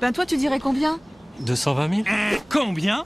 Ben toi, tu dirais combien? 220 000 euh, Combien?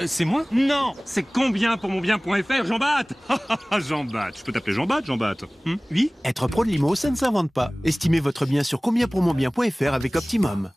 Euh, c'est moi? Non, c'est combien pour mon Jean-Bapt Jean-Bapt, ah, ah, ah, je peux t'appeler Jean-Bapt, Jean-Bapt Hum, Oui? Être pro de limo, ça ne s'invente pas. Estimez votre bien sur combien pour combienpourmonbien.fr avec Optimum.